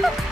Ha ha ha!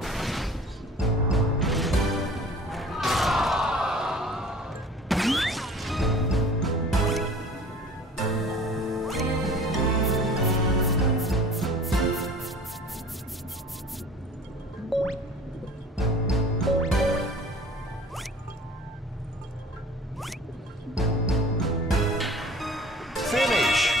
finish.